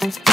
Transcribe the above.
Thank